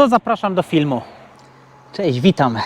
to zapraszam do filmu. Cześć, witam.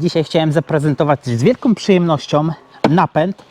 Dzisiaj chciałem zaprezentować z wielką przyjemnością napęd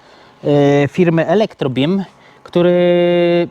e, firmy Electrobeam, który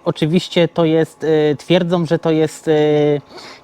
oczywiście to jest, e, twierdzą, że to jest e,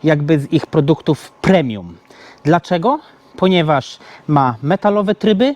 jakby z ich produktów premium. Dlaczego? Ponieważ ma metalowe tryby,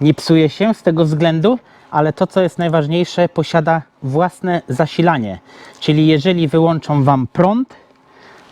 nie psuje się z tego względu, ale to, co jest najważniejsze, posiada własne zasilanie. Czyli jeżeli wyłączą Wam prąd,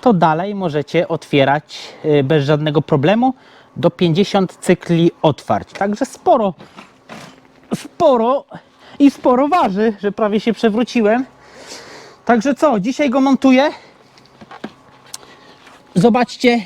to dalej możecie otwierać y, bez żadnego problemu do 50 cykli otwarć. Także sporo, sporo i sporo waży, że prawie się przewróciłem. Także co, dzisiaj go montuję. Zobaczcie,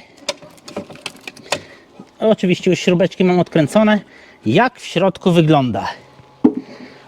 Oczywiście już śrubeczki mam odkręcone. Jak w środku wygląda?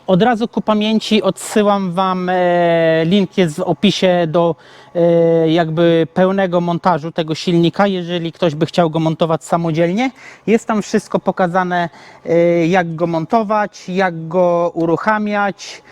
Od razu ku pamięci odsyłam Wam e, link jest w opisie do e, jakby pełnego montażu tego silnika, jeżeli ktoś by chciał go montować samodzielnie. Jest tam wszystko pokazane, e, jak go montować, jak go uruchamiać,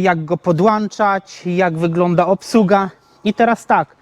jak go podłączać, jak wygląda obsługa. I teraz tak,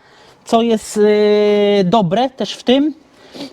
co jest dobre też w tym,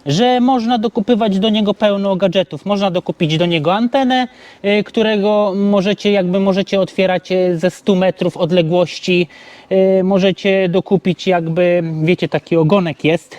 że można dokupywać do niego pełno gadżetów. Można dokupić do niego antenę, y, którego możecie jakby możecie otwierać y, ze 100 metrów odległości. Y, Możecie dokupić jakby, wiecie, taki ogonek jest,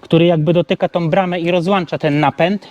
który jakby dotyka tą bramę i rozłącza ten napęd.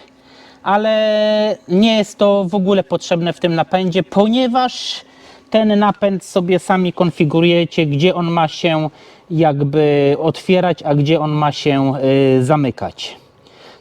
Ale nie jest to w ogóle potrzebne w tym napędzie, ponieważ ten napęd sobie sami konfigurujecie, gdzie on ma się jakby otwierać, a gdzie on ma się y, zamykać.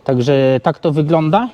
Także tak to wygląda.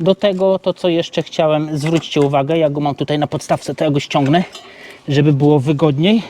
Do tego to, co jeszcze chciałem, zwróćcie uwagę, ja go mam tutaj na podstawce, to ja go ściągnę, żeby było wygodniej.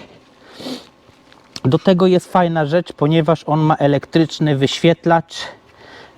Do tego jest fajna rzecz, ponieważ on ma elektryczny wyświetlacz.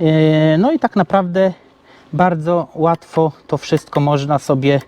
Yy, No i tak naprawdę bardzo łatwo to wszystko można sobie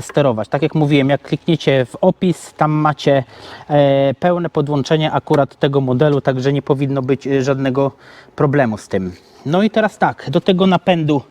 sterować. Tak jak mówiłem, jak klikniecie w opis, tam macie e, pełne podłączenie akurat tego modelu, także nie powinno być e, żadnego problemu z tym. No i teraz tak, do tego napędu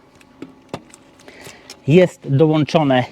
jest dołączone,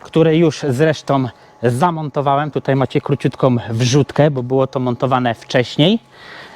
które już zresztą zamontowałem. Tutaj macie króciutką wrzutkę, bo było to montowane wcześniej.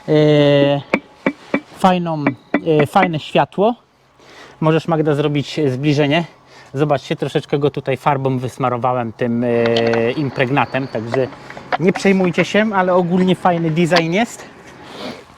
E, Fajną, e, fajne światło. Możesz Magda zrobić zbliżenie. Zobaczcie, troszeczkę go tutaj farbą wysmarowałem tym e, impregnatem, także nie przejmujcie się, ale ogólnie fajny design jest.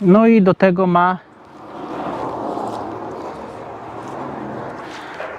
No i do tego ma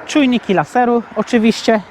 czujniki laseru oczywiście,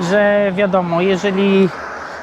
że wiadomo, jeżeli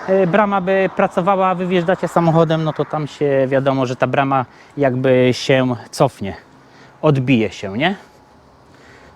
e, brama by pracowała, a wy wjeżdżacie samochodem, no to tam się wiadomo, że ta brama jakby się cofnie, odbije się, nie?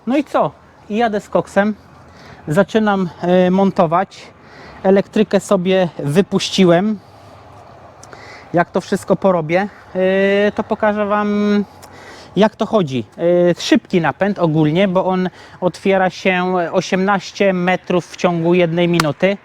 No i co? I jadę z koksem, zaczynam e, montować. Elektrykę sobie wypuściłem. Jak to wszystko porobię, e, to pokażę Wam jak to chodzi. E, Szybki napęd ogólnie, bo on otwiera się 18 metrów w ciągu jednej minuty.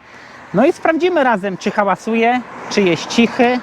No i sprawdzimy razem, czy hałasuje, czy jest cichy,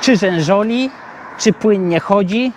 czy rzężoli, czy płynnie chodzi.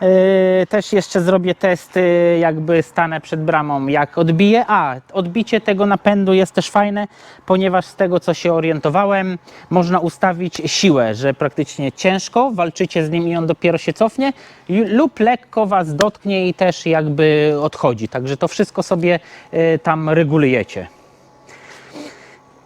Yy, Też jeszcze zrobię test, yy, jakby stanę przed bramą, jak odbiję. A, odbicie tego napędu jest też fajne, ponieważ z tego co się orientowałem, można ustawić siłę, że praktycznie ciężko walczycie z nim i on dopiero się cofnie, lub lekko was dotknie i też jakby odchodzi. Także to wszystko sobie yy, tam regulujecie.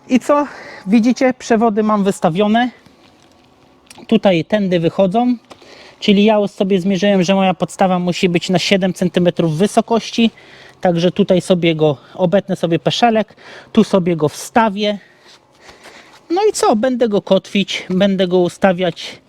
I co? Widzicie, przewody mam wystawione. Tutaj tędy wychodzą. Czyli ja sobie zmierzyłem, że moja podstawa musi być na 7 cm wysokości. Także tutaj sobie go obetnę sobie peszelek, tu sobie go wstawię. No i co? Będę go kotwić, będę go ustawiać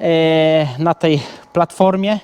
e, na tej platformie.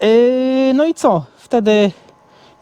Yy, no i co? Wtedy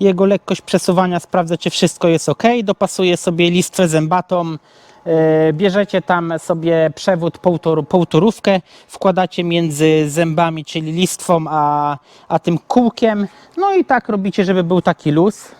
jego lekkość przesuwania sprawdzę, czy wszystko jest ok. Dopasuję sobie listwę zębatą. Yy, Bierzecie tam sobie przewód półtor, półtorówkę, wkładacie między zębami, czyli listwą, a, a tym kółkiem. No i tak robicie, żeby był taki luz.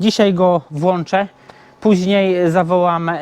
Dzisiaj go włączę. Później zawołam e,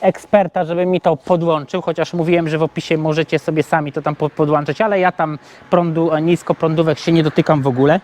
eksperta, żeby mi to podłączył, chociaż mówiłem, że w opisie możecie sobie sami to tam po- podłączyć, ale ja tam prądu, a niskoprądówek się nie dotykam w ogóle.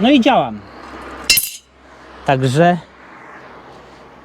No i działam. Także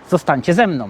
zostańcie ze mną.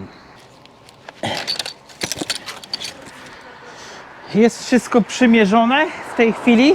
Jest wszystko przymierzone w tej chwili.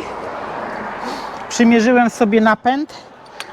Przymierzyłem sobie napęd,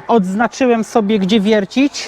odznaczyłem sobie gdzie wiercić.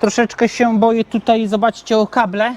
Troszeczkę się boję tutaj, zobaczcie o kable,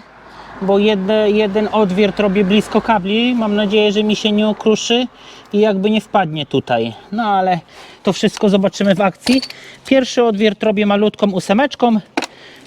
bo jedne, jeden odwiert robię blisko kabli. Mam nadzieję, że mi się nie okruszy i jakby nie wpadnie tutaj. No ale to wszystko zobaczymy w akcji. Pierwszy odwiert robię malutką ósemeczką,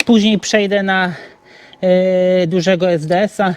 później przejdę na e, dużego SDS-a,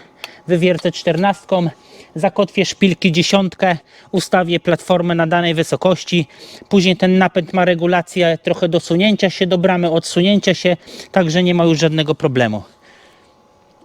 wywiercę czternastką, zakotwię szpilki dziesiątkę, ustawię platformę na danej wysokości, później ten napęd ma regulację trochę dosunięcia się do bramy, odsunięcia się, także nie ma już żadnego problemu.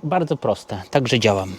Bardzo proste, także działam.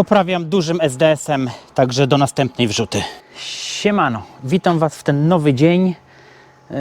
Poprawiam dużym SDS-em, także do następnej wrzuty. Siemano, witam Was w ten nowy dzień. Yy,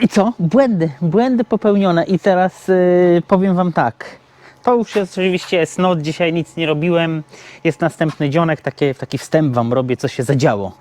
I co? Błędy, błędy popełnione. I teraz yy, powiem Wam tak. To już jest oczywiście noc, dzisiaj nic nie robiłem. Jest następny dzionek, takie, taki wstęp Wam robię, co się zadziało.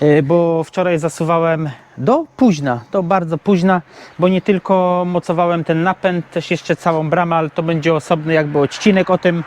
Yy, Bo wczoraj zasuwałem do późna, do bardzo późna, bo nie tylko mocowałem ten napęd, też jeszcze całą bramę, ale to będzie osobny jakby odcinek o tym.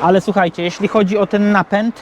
Ale słuchajcie, jeśli chodzi o ten napęd,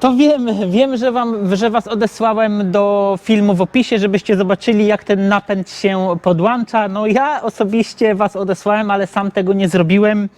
to wiem, wiem, że, wam, że Was odesłałem do filmu w opisie, żebyście zobaczyli, jak ten napęd się podłącza. No ja osobiście Was odesłałem, ale sam tego nie zrobiłem.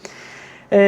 Yy,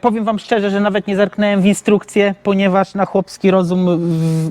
powiem Wam szczerze, że nawet nie zerknąłem w instrukcję, ponieważ na chłopski rozum, w,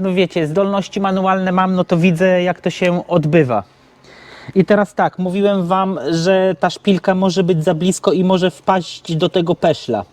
no wiecie, zdolności manualne mam, no to widzę, jak to się odbywa. I teraz tak, mówiłem Wam, że ta szpilka może być za blisko i może wpaść do tego peszla.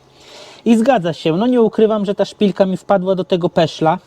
I zgadza się, no nie ukrywam, że ta szpilka mi wpadła do tego peszla.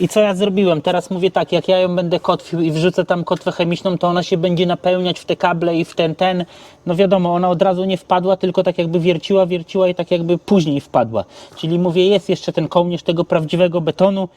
I co ja zrobiłem? Teraz mówię tak, jak ja ją będę kotwił i wrzucę tam kotwę chemiczną, to ona się będzie napełniać w te kable i w ten, ten. No wiadomo, ona od razu nie wpadła, tylko tak jakby wierciła, wierciła i tak jakby później wpadła. Czyli mówię, jest jeszcze ten kołnierz tego prawdziwego betonu.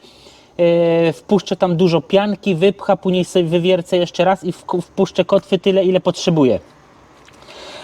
Yy, wpuszczę tam dużo pianki, wypcha, później sobie wywiercę jeszcze raz i wpuszczę kotwy tyle, ile potrzebuję.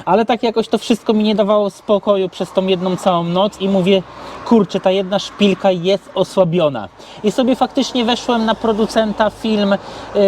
Ale tak jakoś to wszystko mi nie dawało spokoju przez tą jedną całą noc i mówię, kurczę, ta jedna szpilka jest osłabiona. I sobie faktycznie weszłem na producenta film yy,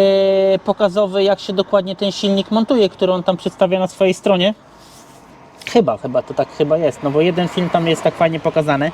pokazowy, jak się dokładnie ten silnik montuje, który on tam przedstawia na swojej stronie. Chyba, chyba to tak chyba jest, no bo jeden film tam jest tak fajnie pokazany.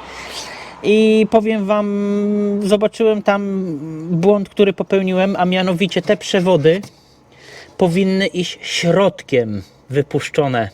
I powiem Wam, zobaczyłem tam błąd, który popełniłem, a mianowicie te przewody powinny iść środkiem wypuszczone,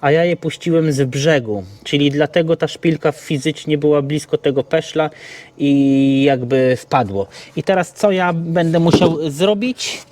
a ja je puściłem z brzegu, czyli dlatego ta szpilka fizycznie była blisko tego peszla i jakby wpadło. I teraz co ja będę musiał zrobić?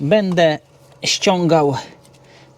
Będę ściągał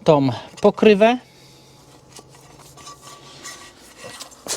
tą pokrywę.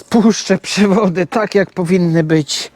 Wpuszczę przewody tak, jak powinny być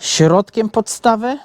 środkiem podstawy.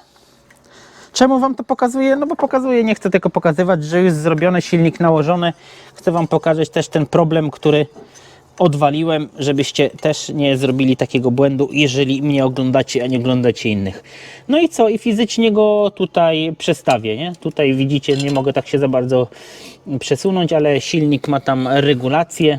Czemu Wam to pokazuję? No bo pokazuję, nie chcę tylko pokazywać, że już zrobiony silnik nałożony. Chcę Wam pokazać też ten problem, który odwaliłem, żebyście też nie zrobili takiego błędu, jeżeli mnie oglądacie, a nie oglądacie innych. No i co? I fizycznie go tutaj przestawię, nie? Tutaj widzicie, nie mogę tak się za bardzo przesunąć, ale silnik ma tam regulację.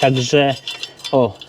Także o,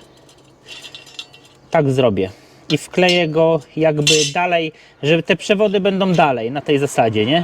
tak zrobię. I wkleję go jakby dalej, żeby te przewody będą dalej na tej zasadzie, nie?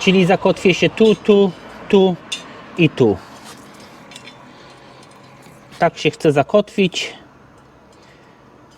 Czyli zakotwię się tu, tu, tu i tu. Tak się chcę zakotwić.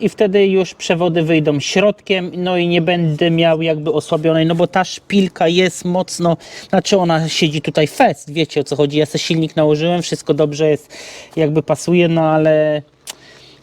i wtedy już przewody wyjdą środkiem, no i nie będę miał jakby osłabionej, no bo ta szpilka jest mocno, znaczy ona siedzi tutaj fest, wiecie o co chodzi, ja sobie silnik nałożyłem, wszystko dobrze jest, jakby pasuje, no ale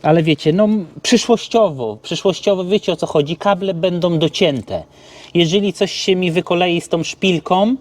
ale wiecie, no przyszłościowo, przyszłościowo wiecie o co chodzi, kable będą docięte. Jeżeli coś się mi wykolei z tą szpilką,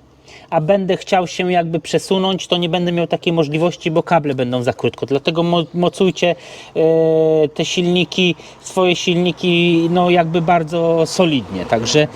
a będę chciał się jakby przesunąć, to nie będę miał takiej możliwości, bo kable będą za krótko. Dlatego mo mocujcie e, te silniki, swoje silniki, no jakby bardzo solidnie. Także,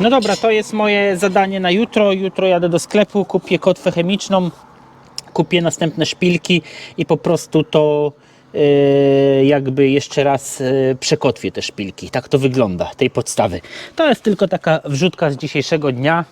no dobra, to jest moje zadanie na jutro. Jutro jadę do sklepu, kupię kotwę chemiczną, kupię następne szpilki i po prostu to jakby jeszcze raz e, przekotwię te szpilki. Tak to wygląda, tej podstawy. To jest tylko taka wrzutka z dzisiejszego dnia.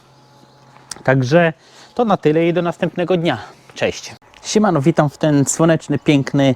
Także to na tyle i do następnego dnia. Cześć. Siemano, witam w ten słoneczny, piękny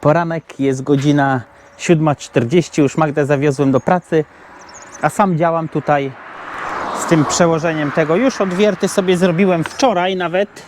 poranek. Jest godzina 7.40, już Magdę zawiozłem do pracy, a sam działam tutaj z tym przełożeniem tego. Już odwierty sobie zrobiłem wczoraj nawet.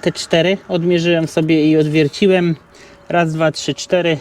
Te cztery odmierzyłem sobie i odwierciłem. Raz, dwa, trzy, cztery.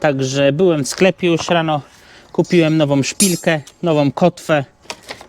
Także byłem w sklepie już rano. Kupiłem nową szpilkę, nową kotwę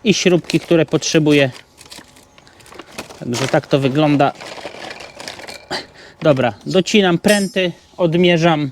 i śrubki, które potrzebuję. Także tak to wygląda. Dobra, docinam pręty, odmierzam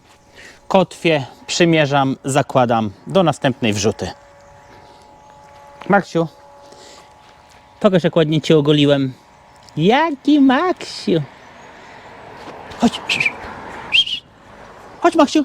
kotwie, przymierzam, zakładam do następnej wrzuty. Maksiu, pokaż jak ładnie Cię ogoliłem. Jaki Maksiu? Chodź. Chodź Maksiu.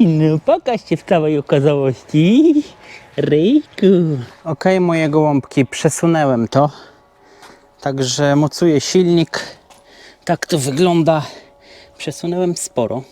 No pokaż się w całej okazałości. Ryjku. Ok, moje gołąbki, przesunęłem to. Także mocuję silnik. Tak to wygląda. Przesunąłem sporo.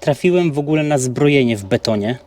Trafiłem w ogóle na zbrojenie w betonie.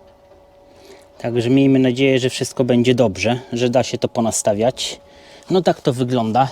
Także miejmy nadzieję, że wszystko będzie dobrze, że da się to ponastawiać. No tak to wygląda.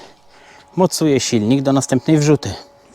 Mocuję silnik do następnej wrzuty.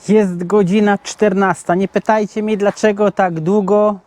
Jest godzina 14. Nie pytajcie mnie dlaczego tak długo,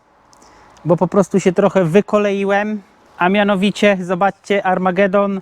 bo po prostu się trochę wykoleiłem. A mianowicie, zobaczcie, Armagedon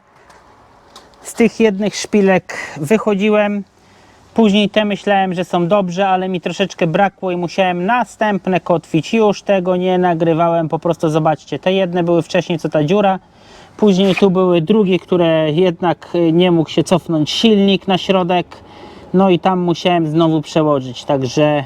z tych jednych szpilek wychodziłem. Później te myślałem, że są dobrze, ale mi troszeczkę brakło i musiałem następne kotwić. Już tego nie nagrywałem, po prostu zobaczcie. Te jedne były wcześniej, co ta dziura. Później tu były drugie, które jednak y, nie mógł się cofnąć silnik na środek. No i tam musiałem znowu przełożyć. Także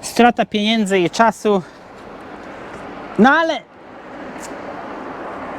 strata pieniędzy i czasu. No ale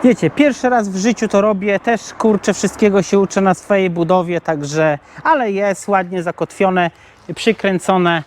Wiecie, pierwszy raz w życiu to robię, też kurczę, wszystkiego się uczę na swojej budowie, także, ale jest ładnie zakotwione, przykręcone,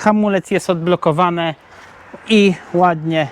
hamulec jest odblokowany i ładnie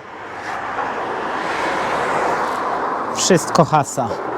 wszystko hasa.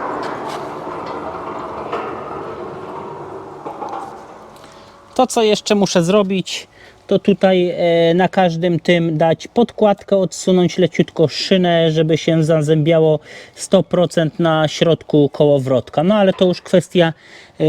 To, co jeszcze muszę zrobić, to tutaj e, na każdym tym dać podkładkę, odsunąć leciutko szynę, żeby się zazębiało 100% na środku kołowrotka. No ale to już kwestia e,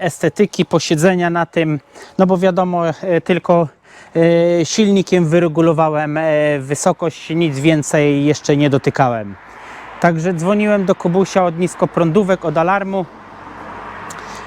estetyki, posiedzenia na tym, no bo wiadomo, e, tylko silnikiem wyregulowałem wysokość, nic więcej jeszcze nie dotykałem. Także dzwoniłem do Kubusia od niskoprądówek, od alarmu.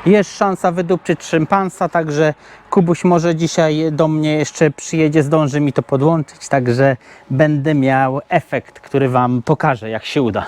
Jest szansa wydupczyć szympansa, także Kubuś może dzisiaj do mnie jeszcze przyjedzie, zdąży mi to podłączyć, także będę miał efekt, który Wam pokażę, jak się uda.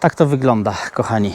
Tak to wygląda, kochani.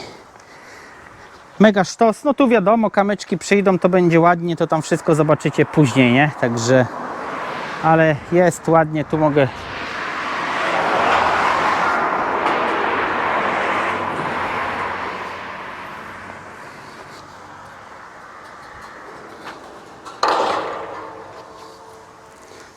Mega sztos, no tu wiadomo, kamyczki przyjdą, to będzie ładnie, to tam wszystko zobaczycie później, nie? Także, ale jest ładnie, tu mogę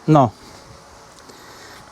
No.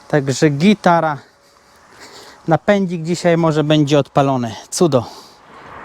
Także gitara. Napędzik dzisiaj może będzie odpalony. Cudo.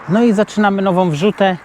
No i zaczynamy nową wrzutę.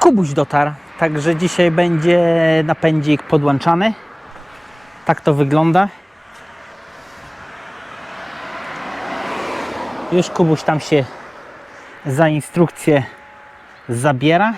Kubuś dotarł. Także dzisiaj będzie napędzik podłączany. Tak to wygląda. Już Kubuś tam się za instrukcję zabiera.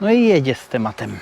No i jedzie z tematem.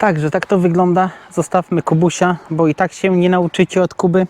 Także tak to wygląda. Zostawmy Kubusia, bo i tak się nie nauczycie od Kuby.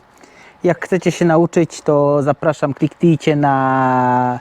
Jak chcecie się nauczyć, to zapraszam, kliknijcie na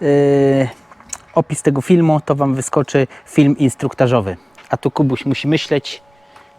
yy, opis tego filmu, to Wam wyskoczy film instruktażowy. A tu Kubuś musi myśleć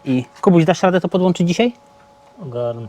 i... Kubuś, dasz radę to podłączyć dzisiaj? Ogarnę.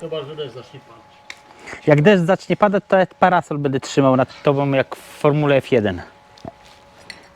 Chyba, że deszcz zacznie padać. Jak deszcz zacznie padać, to ja parasol będę trzymał nad Tobą jak w Formule F1.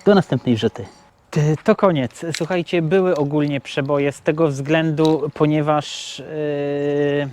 Do następnej wrzuty. To koniec. Słuchajcie, były ogólnie przeboje z tego względu, ponieważ yy,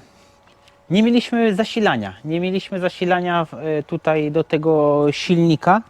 nie mieliśmy zasilania. Nie mieliśmy zasilania yy, tutaj do tego silnika,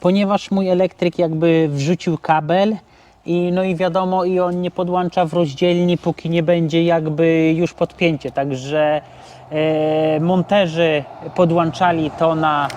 ponieważ mój elektryk jakby wrzucił kabel i no i wiadomo, i on nie podłącza w rozdzielni, póki nie będzie jakby już podpięcie. Także e, monterzy podłączali to na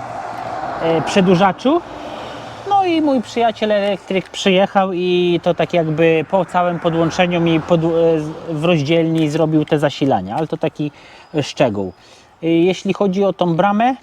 e, przedłużaczu. No i mój przyjaciel elektryk przyjechał i to tak jakby po całym podłączeniu mi pod, e, w rozdzielni zrobił te zasilania, ale to taki e, szczegół. E, Jeśli chodzi o tą bramę,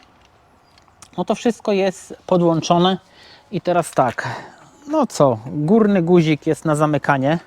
no to wszystko jest podłączone i teraz tak, no co, górny guzik jest na zamykanie.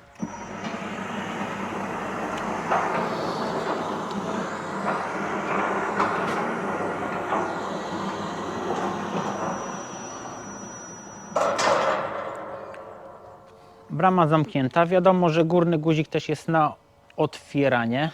Brama zamknięta. Wiadomo, że górny guzik też jest na otwieranie.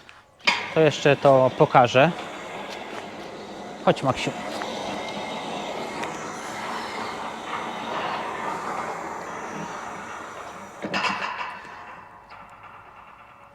To jeszcze to pokażę. Chodź Maksiu.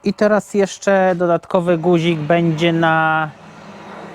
I teraz jeszcze dodatkowy guzik będzie na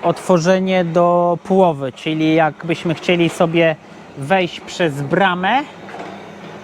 otworzenie do połowy, czyli jakbyśmy chcieli sobie wejść przez bramę,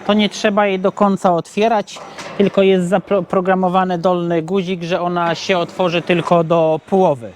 to nie trzeba jej do końca otwierać, tylko jest zaprogramowany dolny guzik, że ona się otworzy tylko do połowy.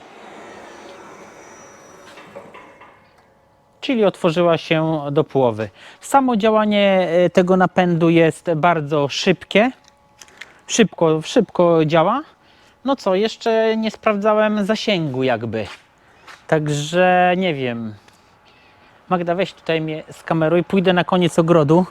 Czyli otworzyła się do połowy. Samo działanie e, tego napędu jest bardzo szybkie szybko, szybko działa. No co, jeszcze nie sprawdzałem zasięgu jakby. Także nie wiem. Magda, weź tutaj mnie skameruj. Pójdę na koniec ogrodu.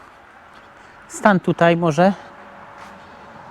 Stan tutaj może.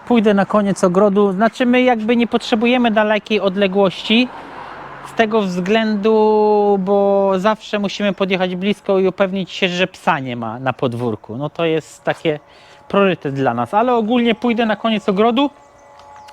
Pójdę na koniec ogrodu. Znaczy my jakby nie potrzebujemy dalekiej odległości. Z tego względu, bo zawsze musimy podjechać blisko i upewnić się, że psa nie ma na podwórku. No to jest takie priorytet dla nas. Ale ogólnie pójdę na koniec ogrodu.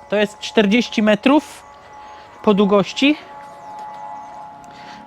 To jest 40 metrów po długości.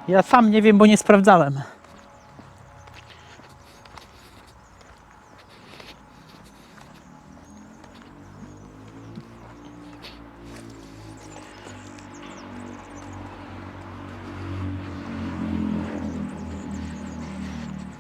Ja sam nie wiem, bo nie sprawdzałem.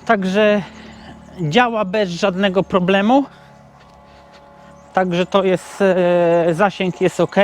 Także działa bez żadnego problemu. Także to jest e, zasięg jest ok.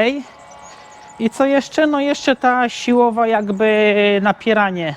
I co jeszcze? No jeszcze ta siłowa jakby napieranie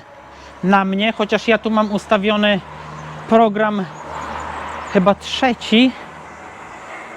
na mnie, chociaż ja tu mam ustawiony program chyba trzeci.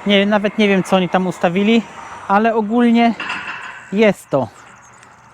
Nie, nawet nie wiem co oni tam ustawili, ale ogólnie jest to.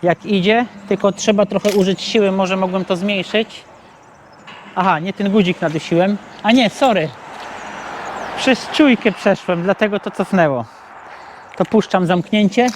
Jak idzie, tylko trzeba trochę użyć siły, może mogłem to zmniejszyć. Aha, nie ten guzik nadusiłem. A nie, sorry. Przez czujkę przeszłem, dlatego to cofnęło. To puszczam zamknięcie.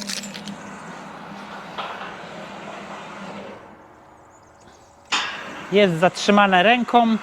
Jest zatrzymane ręką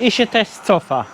i się też cofa.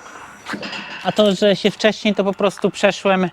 A to, że się wcześniej to po prostu przeszłem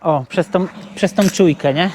o, przez tą, przez tą czujkę, nie?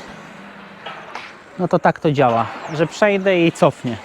No to tak to działa, że przejdę i cofnie.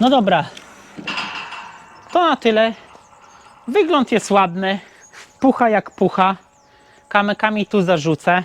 No dobra, to na tyle. Wygląd jest ładny. Pucha jak pucha. Kamykami tu zarzucę.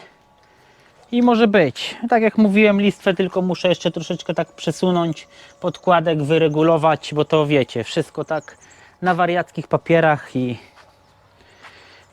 I może być. Tak jak mówiłem, listwę tylko muszę jeszcze troszeczkę tak przesunąć, podkładek wyregulować, bo to wiecie, wszystko tak na wariackich papierach i,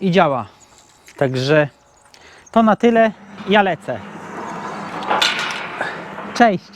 i działa. Także to na tyle. Ja lecę. Cześć.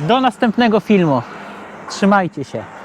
Do następnego filmu. Trzymajcie się.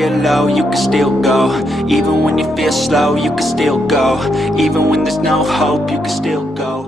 Feel low, you can still go. Even when you feel slow, you can still go. Even when there's no hope, you can still go.